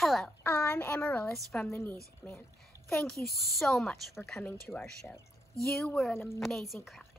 Hello, I'm Amaryllis from The Music Man. Thank you so much for coming to our show. You were an amazing crowd.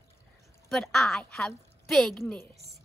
But I have big news.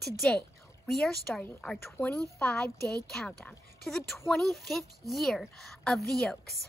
Today, we are starting our 25 day countdown to the 25th year of the Oaks.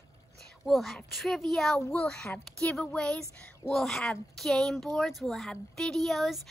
We'll have trivia, we'll have giveaways, we'll have game boards, we'll have videos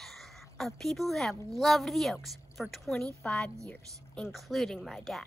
of people who have loved the Oaks for 25 years, including my dad.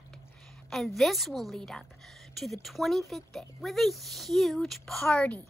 And this will lead up to the 25th day with a huge party,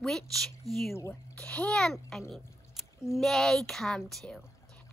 which you can, I mean, may come to.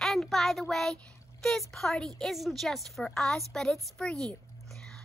And by the way, this party isn't just for us, but it's for you.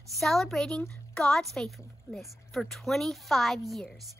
Celebrating God's faithfulness for 25 years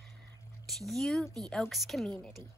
to you, the Oaks community.